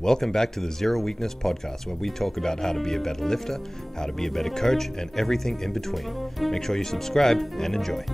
Welcome back to the Zero Weakness Podcast, where we talk about how to be a better lifter, how to be a better coach, and everything in between. Make sure you subscribe and enjoy.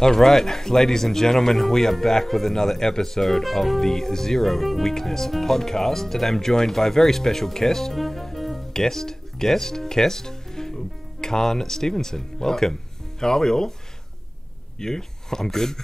All right, ladies and gentlemen, we are back with another episode of the Zero Weakness Podcast. Today I'm joined by a very special guest, guest, guest, guest, Kahn Stephenson. Welcome. How are we all? You? I'm good.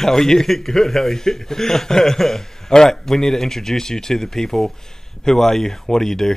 How are you? Good. How are you? All right, we need to introduce you to the people. Who are you? What do you do?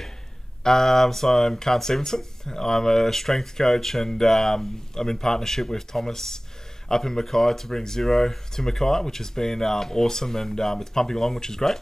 um, so I'm Kahn Stephenson. I'm a strength coach, and um, I'm in partnership with Thomas up in Mackay to bring zero to Mackay, which has been um, awesome, and um, it's pumping along, which is great.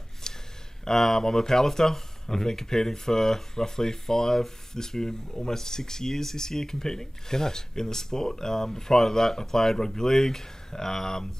Um, I'm a powerlifter. I've been competing for roughly five, this will be almost six years this year competing. Yeah, nice. in the sport. Um, but prior to that, I played rugby league um,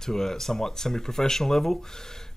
to a somewhat semi-professional level.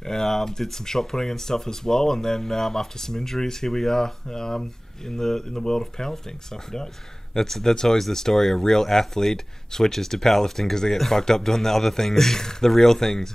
Um, did some shot putting and stuff as well, and then um, after some injuries, here we are um, in the in the world of powerlifting. So days. That's that's always the story. A real athlete switches to powerlifting because they get fucked up doing the other things, the real things.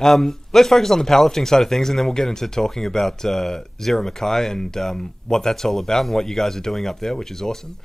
Um, let's focus on the powerlifting side of things, and then we'll get into talking about uh, Zero Mackay and um, what that's all about and what you guys are doing up there, which is awesome.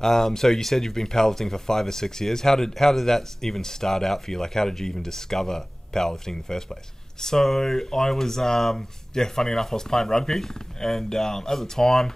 Um, so you said you've been powerlifting for five or six years. How did how did that even start out for you? Like, how did you even discover powerlifting in the first place? So I was, um, yeah, funny enough, I was playing rugby, and um, at the time,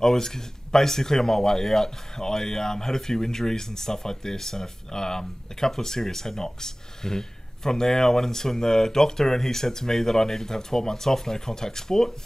I was basically on my way out. I um, had a few injuries and stuff like this, and a, um, a couple of serious head knocks. From there, I went and saw the doctor, and he said to me that I needed to have 12 months off, no contact sport.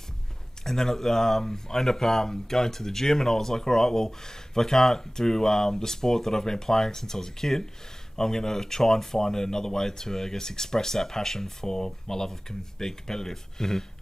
And then um, I ended up um, going to the gym, and I was like, all right, well, if I can't do um, the sport that I've been playing since I was a kid, I'm going to try and find another way to, I guess, express that passion for my love of com- being competitive.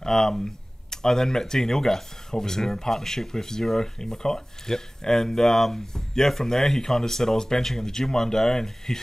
Um, I then met Dean Ilgath. Obviously, we're in partnership with Zero in Mackay. Yep. And um, yeah, from there, he kind of said I was benching in the gym one day, and he,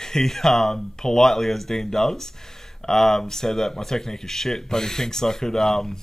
he um, politely, as Dean does, um, said that my technique is shit, but he thinks I could. Um,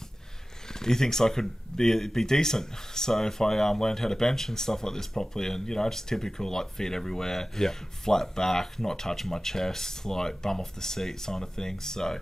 he thinks I could be be decent. So if I um, learned how to bench and stuff like this properly, and you know, just typical like feet everywhere, Yeah. flat back, not touching my chest, like bum off the seat, kind of thing. So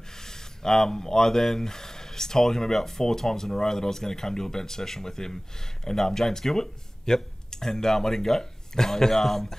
um, I then told him about four times in a row that I was going to come do a bench session with him and um, James Gilbert, Yep. and um, I didn't go. I, um,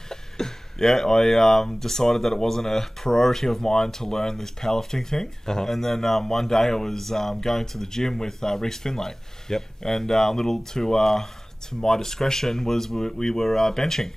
yeah, I um, decided that it wasn't a priority of mine to learn this powerlifting thing. Uh-huh. And then um, one day I was um, going to the gym with uh, Reese Finlay, Yep. and uh, little to uh, to my discretion was we, we were uh, benching,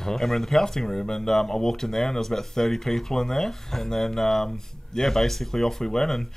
Uh-huh. and we're in the powerlifting room, and um, I walked in there, and there was about thirty people in there, and then um, yeah, basically off we went, and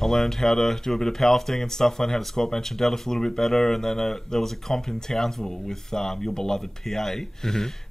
I learned how to do a bit of powerlifting and stuff, learned how to squat, bench, and deadlift a little bit better, and then uh, there was a comp in Townsville with um, your beloved PA,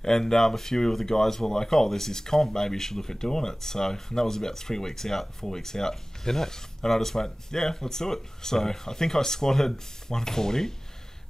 and um, a few of the guys were like, "Oh, there's this comp, maybe you should look at doing it." So, and that was about three weeks out, four weeks out. Yeah, nice. And I just went, yeah, let's do it. So I think I squatted 140.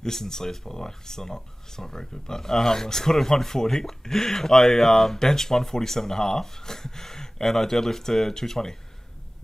This in sleeves, by the way. Still not, still not very good. But um, I squatted 140. I um, benched 147 and a half. And I deadlifted 220.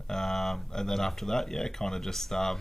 Um, and then after that, yeah, kind of just um,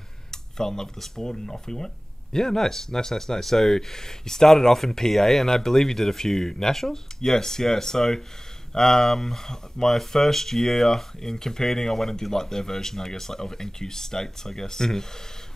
fell in love with the sport and off we went. Yeah, nice, nice, nice, nice. So you started off in PA, and I believe you did a few nationals. Yes, yeah. So um, my first year in competing, I went and did like their version, I guess, like of NQ States, I guess.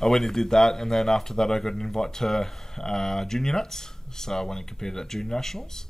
I went and did that, and then after that, I got an invite to uh, Junior Nats. So I went and competed at Junior Nationals.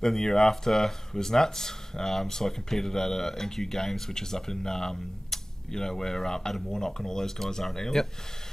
Then the year after was Nats. Um, so I competed at uh, NQ Games, which is up in, um, you know, where uh, Adam Warnock and all those guys are in Ealing. Yep.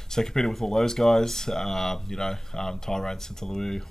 So I competed with all those guys, um, you know, um, Tyrone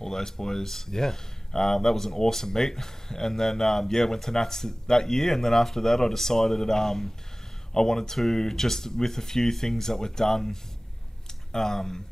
all those boys. Yeah. Um, that was an awesome meet. And then, um, yeah, went to Nats that year. And then after that, I decided um, I wanted to just, with a few things that were done um,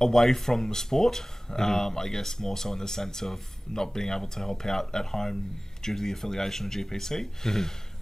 away from the sport, um, I guess more so in the sense of not being able to help out at home due to the affiliation of GPC.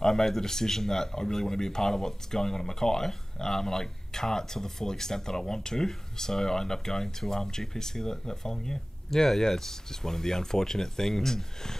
I made the decision that I really want to be a part of what's going on in Mackay, um, and I can't to the full extent that I want to. So I end up going to um, GPC that, that following year. Yeah, yeah, it's just one of the unfortunate things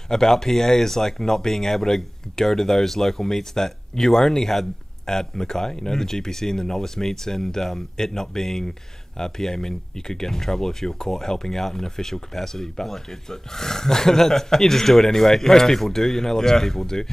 about PA is like not being able to go to those local meets that you only had at Mackay, you know, the GPC and the novice meets, and um, it not being PA. I mean, you could get in trouble if you were caught helping out in an official capacity, but Well, I did, but that's, you just do it anyway. Most people do, you know, lots Yeah. of people do.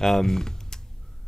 Um,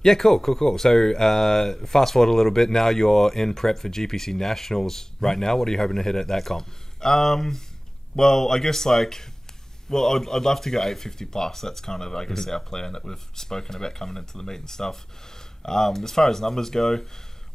Yeah, cool, cool, cool. So uh, fast forward a little bit. Now you're in prep for GPC Nationals right now. What are you hoping to hit at that comp? Um, well, I guess like, well, I'd, I'd love to go 850 plus. That's kind of, I guess, our plan that we've spoken about coming into the meet and stuff. Um, as far as numbers go,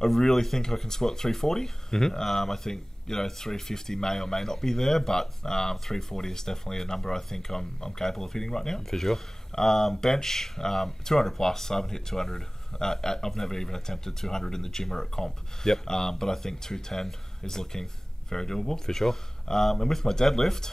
I really think I can squat 340. Mhm. Um, I think you know 350 may or may not be there, but um, 340 is definitely a number I think I'm, I'm capable of hitting right now. For sure. Um, bench um, 200 plus. I haven't hit 200. Uh, at- I've never even attempted 200 in the gym or at comp. Yep. Um, but I think 210 is looking very doable. For sure. Um, and with my deadlift,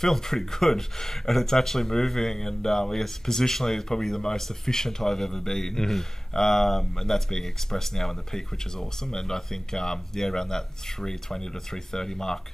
feeling pretty good, and it's actually moving. And um, I guess positionally, it's probably the most efficient I've ever been. Um, and that's being expressed now in the peak, which is awesome. And I think um, yeah, around that 320 to 330 mark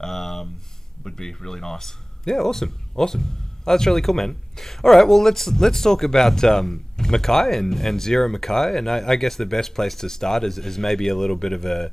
um, would be really nice. Yeah, awesome, awesome. That's really cool, man. All right, well let's let's talk about um, Mackay and, and Zero Mackay, and I, I guess the best place to start is, is maybe a little bit of a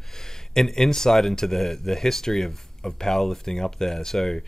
an insight into the, the history of, of powerlifting up there. So,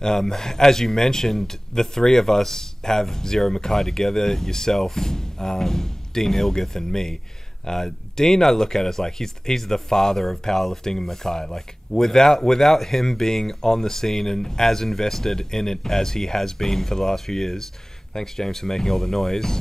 um, as you mentioned, the three of us have Zero Mackay together. Yourself, um, Dean Ilgith, and me. Uh, Dean, I look at as like he's he's the father of powerlifting in Mackay. Like without without him being on the scene and as invested in it as he has been for the last few years. Thanks, James, for making all the noise.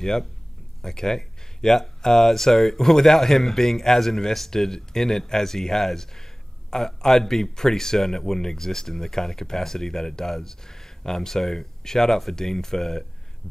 Yep. Okay. Yeah. Uh, so without him being as invested in it as he has, I, I'd be pretty certain it wouldn't exist in the kind of capacity that it does. Um, so shout out for Dean for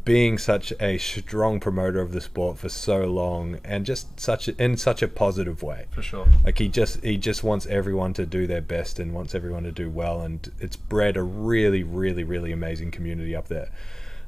being such a strong promoter of the sport for so long and just such a, in such a positive way. For sure. Like he just he just wants everyone to do their best and wants everyone to do well, and it's bred a really really really amazing community up there.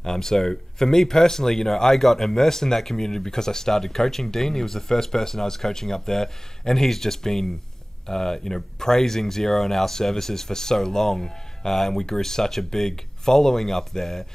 Um, so for me personally, you know, I got immersed in that community because I started coaching Dean. He was the first person I was coaching up there, and he's just been, uh, you know, praising Zero and our services for so long, uh, and we grew such a big following up there.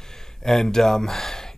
And um,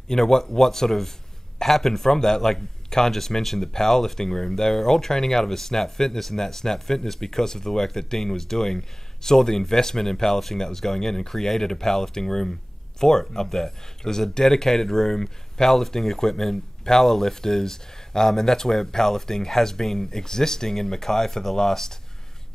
you know what what sort of happened from that? Like Kahn just mentioned the powerlifting room. They were all training out of a Snap Fitness, and that Snap Fitness, because of the work that Dean was doing, saw the investment in powerlifting that was going in and created a powerlifting room for it up there. There's a dedicated room, powerlifting equipment, power lifters, um, and that's where powerlifting has been existing in Mackay for the last,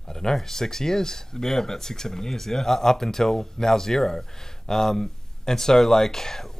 I don't know, six years Yeah, about six seven years. Yeah. uh, up until now zero. Um, and so, like,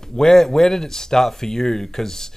where where did it start for you? Because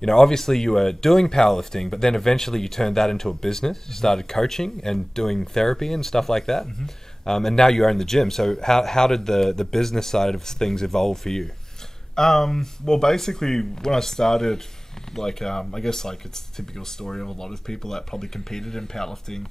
you know, obviously you were doing powerlifting, but then eventually you turned that into a business. You started coaching and doing therapy and stuff like that. Um, and now you own the gym. So how how did the the business side of things evolve for you? Um, well, basically, when I started, like, um, I guess, like, it's the typical story of a lot of people that probably competed in powerlifting.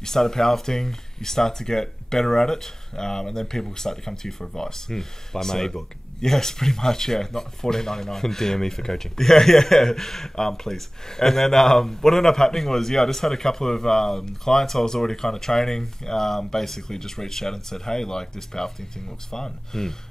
You started powerlifting, you start to get better at it, um, and then people start to come to you for advice. Buy my So- ebook. Yes, pretty much. Yeah, not fourteen ninety nine. DM me for coaching. Yeah, yeah. Um, please. And then um, what ended up happening was, yeah, I just had a couple of um, clients I was already kind of training. Um, basically, just reached out and said, "Hey, like this powerlifting thing looks fun."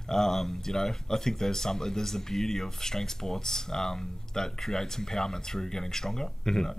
Um, you know, I think there's some there's the beauty of strength sports um, that creates empowerment through getting stronger. You know,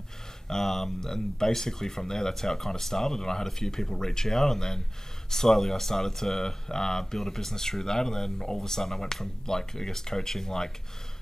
um, and basically from there, that's how it kind of started. And I had a few people reach out, and then slowly I started to uh, build a business through that. And then all of a sudden, I went from like I guess coaching like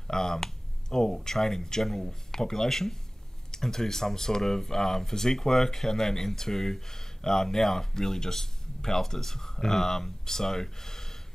um, or training general population into some sort of um, physique work, and then into uh, now really just powerlifters. Um, so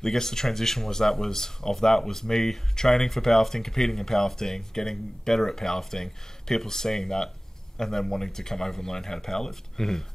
I guess the transition was that was of that was me training for powerlifting, competing in powerlifting, getting better at powerlifting, people seeing that, and then wanting to come over and learn how to powerlift.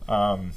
Um,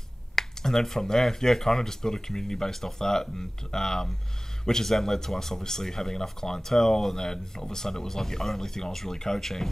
and then from there, yeah, kind of just build a community based off that, and um, which has then led to us obviously having enough clientele, and then all of a sudden it was like the only thing I was really coaching,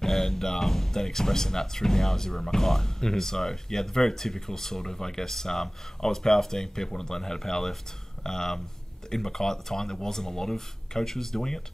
and um, then expressing that through now Zero Mackay. So yeah, the very typical sort of I guess um, I was powerlifting, people wanted to learn how to powerlift. Um, in Mackay at the time, there wasn't a lot of coaches doing it,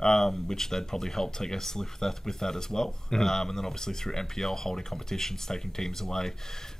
um, which they'd probably helped, I guess, with that with that as well. Um, and then obviously through MPL, holding competitions, taking teams away,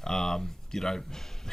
um, you know,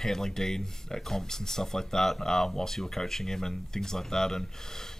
handling Dean at comps and stuff like that, uh, whilst you were coaching him and things like that. And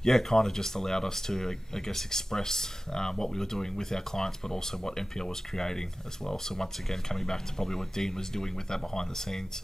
yeah, kind of just allowed us to, I guess, express um, what we were doing with our clients, but also what MPL was creating as well. So once again, coming back to probably what Dean was doing with that behind the scenes,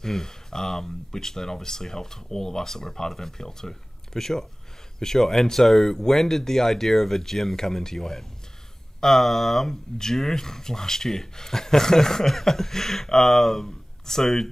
um, which then obviously helped all of us that were a part of MPL too. For sure. For sure. And so, when did the idea of a gym come into your head? Um, June last year. um, so,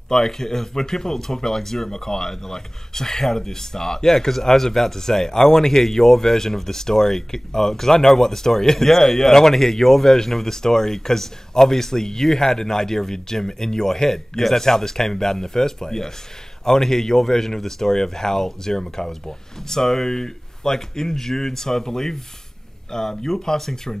like, when people talk about like Zero Mackay, they're like, "So how did this start?" Yeah, because I was about to say, I want to hear your version of the story because I know what the story is. Yeah, yeah. But I want to hear your version of the story because obviously you had an idea of your gym in your head because Yes. that's how this came about in the first place. Yes. I want to hear your version of the story of how Zero Mackay was born. So, like in June, so I believe um, you were passing through in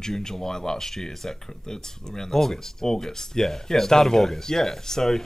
June, July last year. Is that correct? That's around that August. August. Yeah, yeah. start of. August. Yeah. So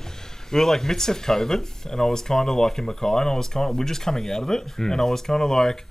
we were like midst of COVID, and I was kind of like in Mackay, and I was kind of we're just coming out of it, Hmm. and I was kind of like.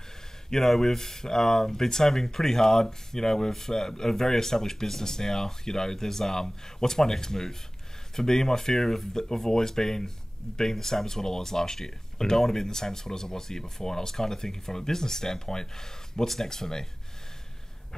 You know, we've um, been saving pretty hard. You know, we've uh, a very established business now. You know, there's um, what's my next move? For me, my fear of, of always being being the same as what I was last year. I don't want to be in the same spot as what I was the year before. And I was kind of thinking from a business standpoint, what's next for me?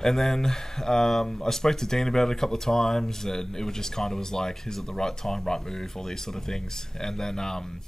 And then um, I spoke to Dean about it a couple of times, and it was just kind of was like, is it the right time, right move, all these sort of things. And then, um,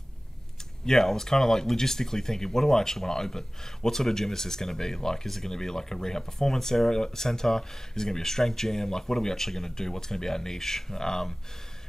yeah, I was kind of like logistically thinking, what do I actually want to open? What sort of gym is this going to be? Like, is it going to be like a rehab performance area, center? Is it going to be a strength gym? Like, what are we actually going to do? What's going to be our niche? Um,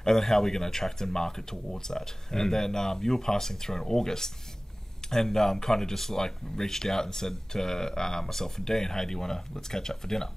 and then how are we going to attract and market towards that? And then um, you were passing through in August, and um, kind of just like reached out and said to uh, myself and Dean, "Hey, do you want to let's catch up for dinner?"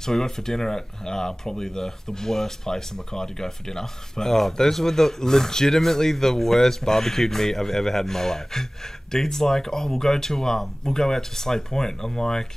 So we went for dinner at uh, probably the, the worst place in Mackay to go for dinner. But Oh, those were the legitimately the worst barbecued meat I've ever had in my life. Dean's like, "Oh, we'll go to um, we'll go out to Slade Point." I'm like,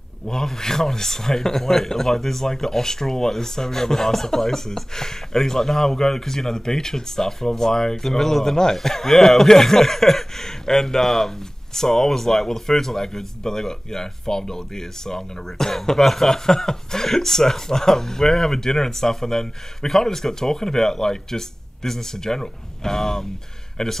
"Why are we going to Slade Point?" Like, "There's like the Austral, like there's so many other nicer places," and he's like, "No, we'll go because you know the beach and stuff." And I'm like, The middle of the "Oh." night. yeah, yeah. and um, so I was like, well, the food's not that good, but they got you know five dollar beers, so I'm gonna rip in. But uh, so um, we're having dinner and stuff, and then we kind of just got talking about like just business in general. Um, and just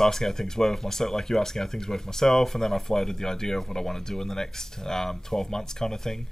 asking how things were with myself, like you asking how things were with myself, and then I floated the idea of what I want to do in the next um, twelve months, kind of thing.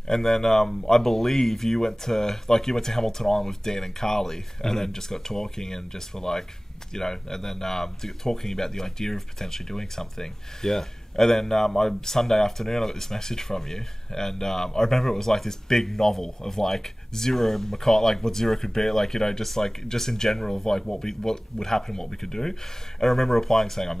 And then um, I believe you went to like you went to Hamilton Island with Dan and Carly, and then just got talking and just were like, you know, and then um, talking about the idea of potentially doing something. Yeah. And then um, I, Sunday afternoon, I got this message from you, and um, I remember it was like this big novel of like zero Mackay, like what zero could be, like you know, just like just in general of like what we what would happen, what we could do. And I remember replying saying I'm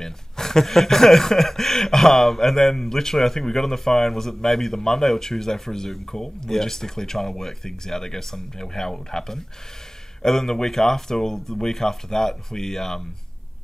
in. um, and then literally, I think we got on the phone. Was it maybe the Monday or Tuesday for a Zoom call? Yeah. Logistically trying to work things out, I guess, on how- how it would happen. And then the week after, or the week after that, we um,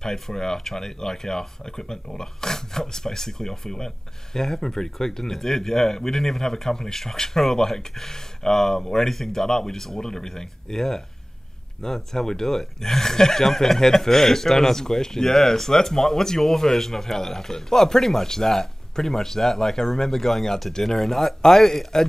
paid for our Chinese, like our equipment order. that was basically off we went. Yeah, it happened pretty quick, didn't it? It did, yeah. We didn't even have a company structure or like, um, or anything done up. We just ordered everything. Yeah. No, that's how we do it. Just jump in head first. Don't was- ask questions. Yeah, so that's my. What's your version of how that happened? Well, pretty much that. Pretty much that. Like I remember going out to dinner, and I, I, I,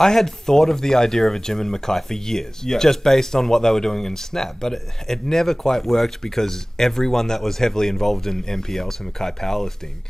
I had thought of the idea of a gym in Mackay for years, Yeah. just based on what they were doing in Snap. But it, it never quite worked because everyone that was heavily involved in MPL, so Mackay powerlifting,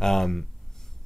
um,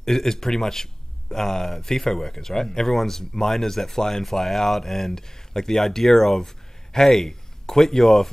is, is pretty much uh, FIFO workers, right? Everyone's miners that fly in, fly out, and like the idea of, hey, quit your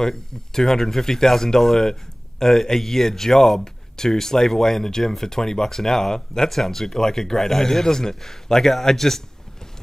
two hundred and fifty thousand dollar a year job to slave away in the gym for twenty bucks an hour. That sounds like a great idea, doesn't it? Like I, I just.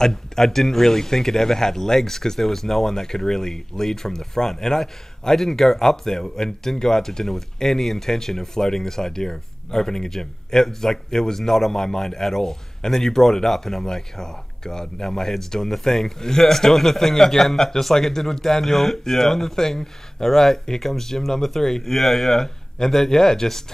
I, I didn't really think it ever had legs because there was no one that could really lead from the front. And I, I didn't go up there and didn't go out to dinner with any intention of floating this idea of opening a gym. It was like it was not on my mind at all. And then you brought it up, and I'm like, oh god, now my head's doing the thing. It's doing the thing again, just like it did with Daniel. It's Yeah. doing the thing. All right, here comes gym number three. Yeah, yeah. And then yeah, just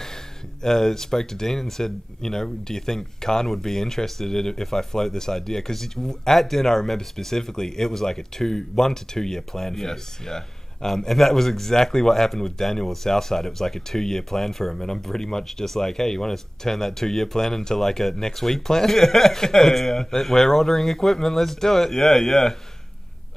uh, spoke to Dean and said, you know, do you think Kahn would be interested in if I float this idea? Because at dinner, I remember specifically, it was like a two, one to two year plan. For you. Yes, yeah. Um, and that was exactly what happened with Daniel with Southside. It was like a two year plan for him, and I'm pretty much just like, hey, you want to turn that two year plan into like a next week plan? yeah, yeah. We're ordering equipment. Let's do it. Yeah, yeah.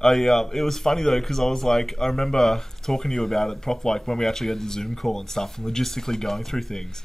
I uh, it was funny though because I was like I remember talking to you about it prop like when we actually had the Zoom call and stuff and logistically going through things,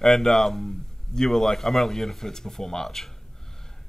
and um, you were like I'm only in if it's before March,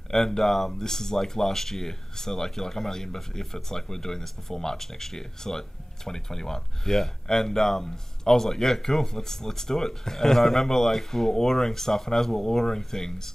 and um, this is like last year. So like you're like I'm only in if it's like we're doing this before March next year. So like 2021. Yeah. And um, I was like, yeah, cool, let's let's do it. And I remember like we were ordering stuff, and as we are ordering things,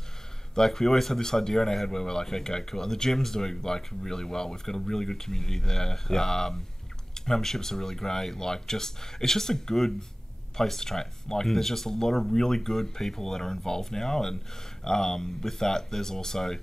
like we always had this idea in our head where we're like, okay, cool. And the gym's doing like really well. We've got a really good community there. Yeah. Um, memberships are really great. Like just it's just a good place to train. Like Mm. there's just a lot of really good people that are involved now, and um, with that, there's also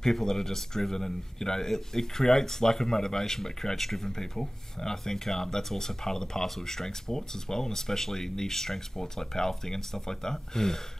people that are just driven and you know it, it creates lack of motivation but creates driven people. And i think um, that's also part of the parcel of strength sports as well and especially niche strength sports like powerlifting and stuff like that.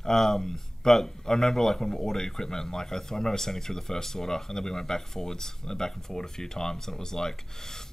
Um, but i remember like when we ordered equipment like I, th- I remember sending through the first order and then we went back and forwards and back and forward a few times and it was like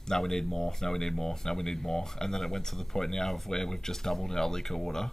now we need more now we need more now we need more. And then it went to the point now of where we've just doubled our Lico order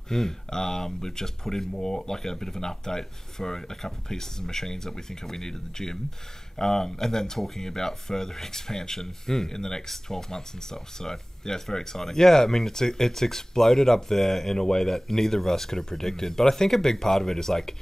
um, we've just put in more like a bit of an update for a couple of pieces of machines that we think that we need in the gym. Um, and then talking about further expansion in the next 12 months and stuff. So yeah it's very exciting. Yeah, I mean it's it's exploded up there in a way that neither of us could have predicted. But I think a big part of it is like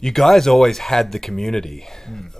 you guys always had the community,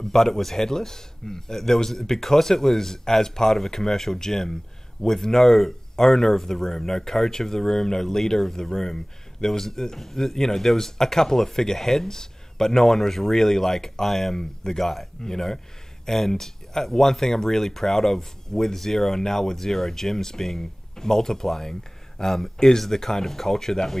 but it was headless. Uh, There was because it was as part of a commercial gym with no owner of the room, no coach of the room, no leader of the room. There was, uh, you know, there was a couple of figureheads, but no one was really like, I am the guy, you know. And uh, one thing I'm really proud of with Zero and now with Zero Gyms being multiplying um, is the kind of culture that we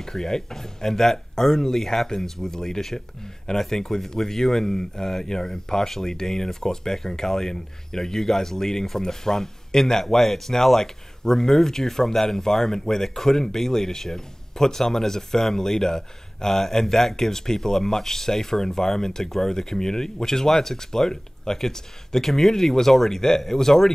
create, and that only happens with leadership. And I think with with you and uh, you know, and partially Dean, and of course Becca and Carly, and you know, you guys leading from the front in that way, it's now like removed you from that environment where there couldn't be leadership, put someone as a firm leader. Uh, and that gives people a much safer environment to grow the community, which is why it's exploded. Like it's the community was already there. It was already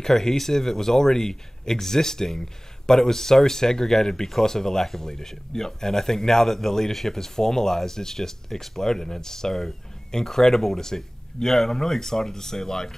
cohesive. It was already existing, but it was so segregated because of a lack of leadership. Yep. And I think now that the leadership is formalized, it's just exploded, and it's so incredible to see. yeah, and I'm really excited to see like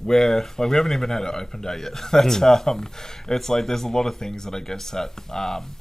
where like we haven't even had an open day yet. That's um, it's like there's a lot of things that I guess that um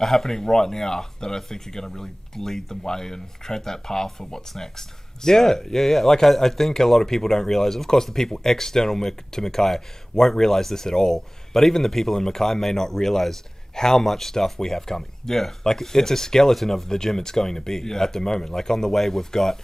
are happening right now that I think are going to really lead the way and create that path for what's next. So- Yeah, yeah, yeah. Like I, I think a lot of people don't realize. Of course, the people external to Mackay won't realize this at all. But even the people in Mackay may not realize how much stuff we have coming. Yeah. Like it's a skeleton of the gym it's going to be Yeah. at the moment. Like on the way, we've got.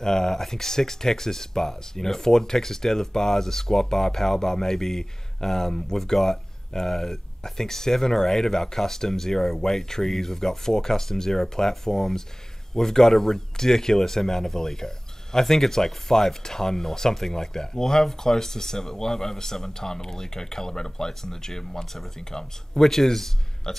Uh, I think six Texas bars. You know, Yep. four Texas deadlift bars, a squat bar, power bar, maybe. Um, we've got, uh, I think, seven or eight of our custom zero weight trees. We've got four custom zero platforms. We've got a ridiculous amount of Eleiko. I think it's like five ton or something like that. We'll have close to seven. We'll have over seven ton of Eleiko calibrator plates in the gym once everything comes. Which is That's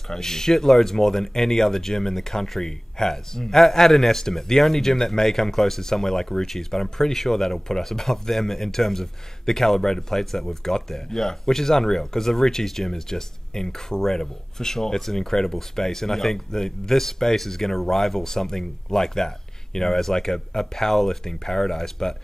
crazy. shitloads more than any other gym in the country has. Mm. At, at an estimate, the only gym that may come close is somewhere like Ruchi's, but I'm pretty sure that'll put us above them in terms of the calibrated plates that we've got there. Yeah. which is unreal because the Ruchi's gym is just incredible. For sure. it's an incredible space, and I think the this space is going to rival something like that. You Mm. know, as like a, a powerlifting paradise, but.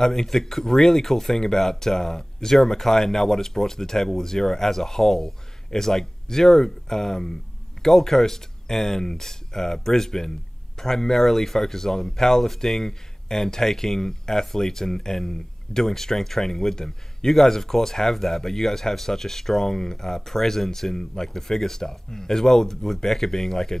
I mean, the really cool thing about uh, Zero Mackay and now what it's brought to the table with Zero as a whole is like Zero um, Gold Coast and uh, Brisbane primarily focus on powerlifting and taking athletes and, and doing strength training with them. You guys, of course, have that, but you guys have such a strong uh, presence in like the figure stuff as well. With, with Becca being like a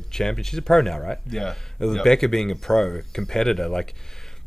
champion, she's a pro now, right? Yeah. With Yep. Becca being a pro competitor, like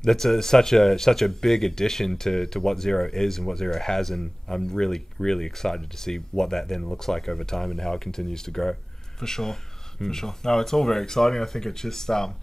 that's a such a such a big addition to, to what Zero is and what Zero has, and I'm really really excited to see what that then looks like over time and how it continues to grow. for sure, Hmm. for sure. No, it's all very exciting. I think it's just, um,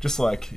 just like,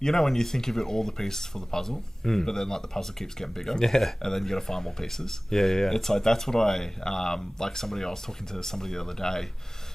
you know, when you think you've got all the pieces for the puzzle, but then like the puzzle keeps getting bigger, Hmm. Yeah. and then you got to find more pieces. Yeah, yeah, yeah. It's like that's what I um, like. Somebody I was talking to somebody the other day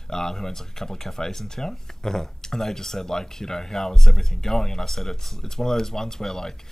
um, who owns like a couple of cafes in town, Uh-huh. and they just said like, you know, how is everything going? And I said it's it's one of those ones where like,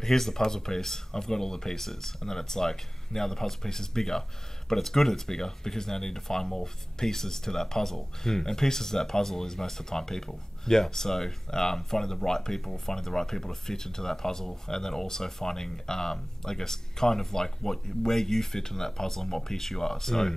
here's the puzzle piece. I've got all the pieces, and then it's like now the puzzle piece is bigger. But it's good it's bigger because now I need to find more pieces to that puzzle. And pieces to that puzzle is most of the time people. Yeah. So um, finding the right people, finding the right people to fit into that puzzle, and then also finding, um, I guess, kind of like what where you fit in that puzzle and what piece you are. So Hmm.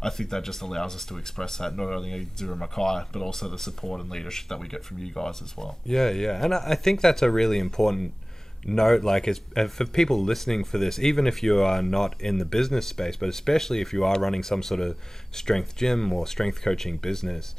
I think that just allows us to express that not only in Zero Mackay, but also the support and leadership that we get from you guys as well. Yeah, yeah, and I I think that's a really important note like as uh, for people listening for this even if you are not in the business space but especially if you are running some sort of strength gym or strength coaching business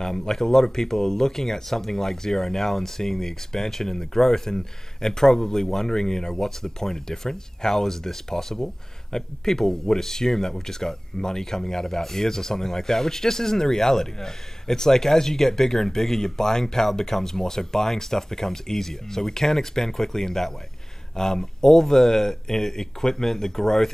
um, like a lot of people are looking at something like zero now and seeing the expansion and the growth and and probably wondering you know what's the point of difference how is this possible like, people would assume that we've just got money coming out of our ears or something like that which just isn't the reality Yeah. it's like as you get bigger and bigger, your buying power becomes more. So buying stuff becomes easier. So we can expand quickly in that way. Um, all the uh, equipment, the growth,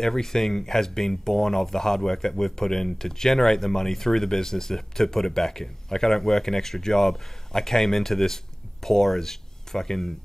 everything has been born of the hard work that we've put in to generate the money through the business to, to put it back in. Like I don't work an extra job. I came into this poor as fucking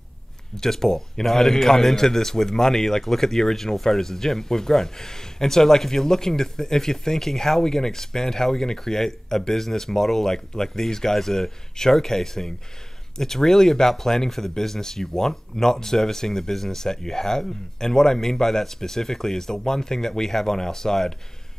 just poor. You know, I didn't Yeah, come yeah. into this with money. Like, look at the original photos of the gym. We've grown, and so like if you're looking to, th- if you're thinking, how are we going to expand? How are we going to create a business model like like these guys are showcasing? It's really about planning for the business you want, not mm. servicing the business that you have. Mm. And what I mean by that specifically is the one thing that we have on our side.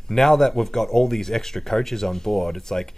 Now that we've got all these extra coaches on board, it's like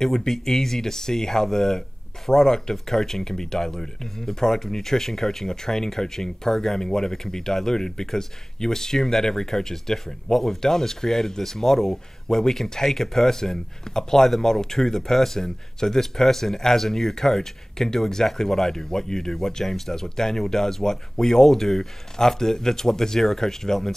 it would be easy to see how the product of coaching can be diluted. Mm-hmm. The product of nutrition coaching or training coaching, programming, whatever can be diluted because you assume that every coach is different. What we've done is created this model where we can take a person, apply the model to the person, so this person as a new coach can do exactly what I do, what you do, what James does, what Daniel does, what we all do after that's what the zero coach development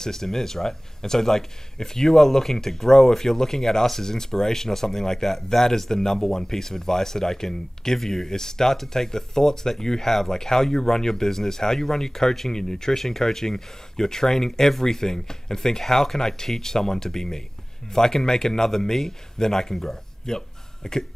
system is, right? And so like if you are looking to grow, if you're looking at us as inspiration or something like that, that is the number one piece of advice that I can give you is start to take the thoughts that you have, like how you run your business, how you run your coaching, your nutrition coaching, your training, everything, and think how can I teach someone to be me? If I can make another me, then I can grow. Yep. Like,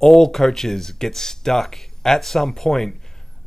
all coaches get stuck at some point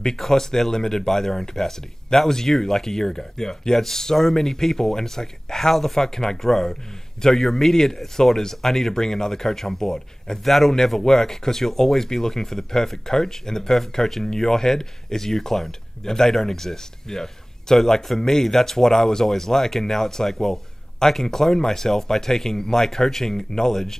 because they're limited by their own capacity. That was you like a year ago. Yeah. You had so many people, and it's like, how the fuck can I grow? Mm. So your immediate thought is, I need to bring another coach on board. And that'll never work because you'll always be looking for the perfect coach, and the mm. perfect coach in your head is you cloned, Yeah. and they don't exist. Yeah. So like for me, that's what I was always like, and now it's like, well, I can clone myself by taking my coaching knowledge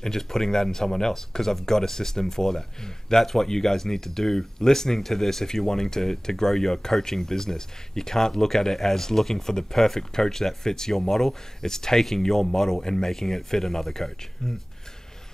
and just putting that in someone else because I've got a system for that. Mm. That's what you guys need to do. Listening to this, if you're wanting to to grow your coaching business, you can't look at it as looking for the perfect coach that fits your model. It's taking your model and making it fit another coach. Mm.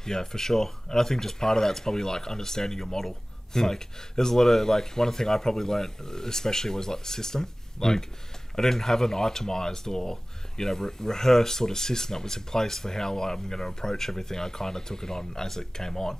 Yeah, for sure. And I think just part of that's probably like understanding your model. Hmm. Like, there's a lot of like one thing I probably learned, especially was like system. Mm. Like, I didn't have an itemized or you know re- rehearsed sort of system that was in place for how I'm going to approach everything. I kind of took it on as it came on.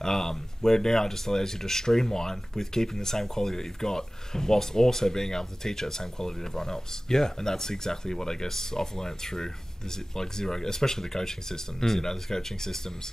Um, where now it just allows you to streamline with keeping the same quality that you've got, whilst also being able to teach at the same quality to everyone else. Yeah. and that's exactly what I guess I've learned through this like zero, especially the coaching systems. You know, the coaching systems.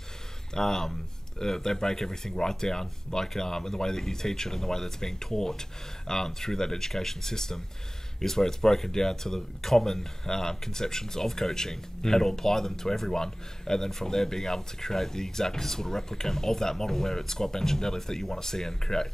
Um, uh, they break everything right down, like um, in the way that you teach it and the way that's being taught um, through that education system, is where it's broken down to the common um, conceptions of coaching, how to apply them to everyone, and then from there being able to create the exact sort of replicant of that model where it's squat, bench, and deadlift that you want to see and create.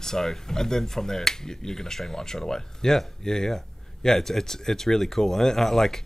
So, and then from there you- you're going to streamline straight away. Yeah, yeah, yeah, yeah. It's it's it's really cool. And uh, like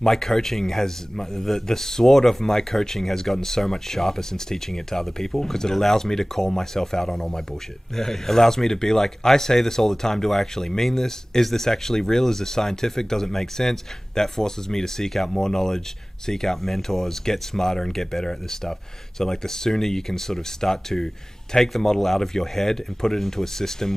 my coaching has my, the the sword of my coaching has gotten so much sharper since teaching it to other people because it allows me to call myself out on all my bullshit. Yeah, yeah. It allows me to be like, I say this all the time. Do I actually mean this? Is this actually real? Is this scientific? Does it make sense? That forces me to seek out more knowledge, seek out mentors, get smarter, and get better at this stuff. So like the sooner you can sort of start to take the model out of your head and put it into a system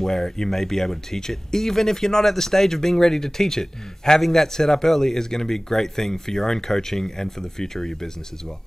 where you may be able to teach it, even if you're not at the stage of being ready to teach it. Having that set up early is going to be a great thing for your own coaching and for the future of your business as well.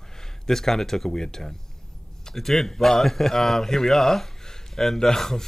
This kind of took a weird turn. It did, but um, here we are, and um,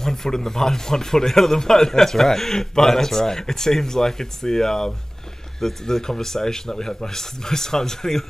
one foot in the mud, one foot out of the mud. That's right. but That's right. It seems like it's the um, the, the conversation that we have most most times anyway.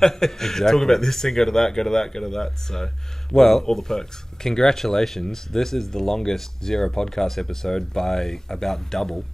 Talk about this thing, go to that, go to that, go to that. So, Well- all, all the perks. Congratulations. This is the longest Zero podcast episode by about double.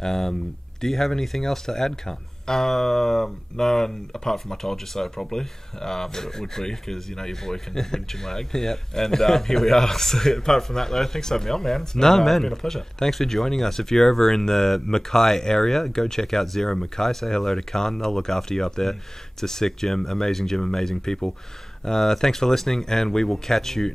Um, do you have anything else to add, Kahn? Um, no, and apart from I told you so, probably, uh, but it would be because you know your boy can winch and wag. Yep. And um, here we are. So apart from that, though, thanks for having me on, man. It's been, No, uh, man. been a pleasure. Thanks for joining us. If you're ever in the Mackay area, go check out Zero Mackay. Say hello to Kahn. They'll look after you up there. It's a sick gym, amazing gym, amazing people. Uh, thanks for listening, and we will catch you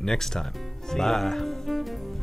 next time. ya. Bye.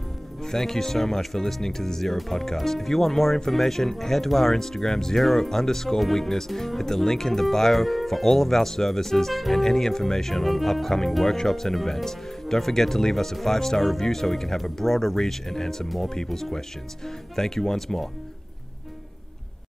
Thank you so much for listening to the Zero Podcast. If you want more information, head to our Instagram, zero underscore weakness. Hit the link in the bio for all of our services and any information on upcoming workshops and events. Don't forget to leave us a five star review so we can have a broader reach and answer more people's questions. Thank you once more.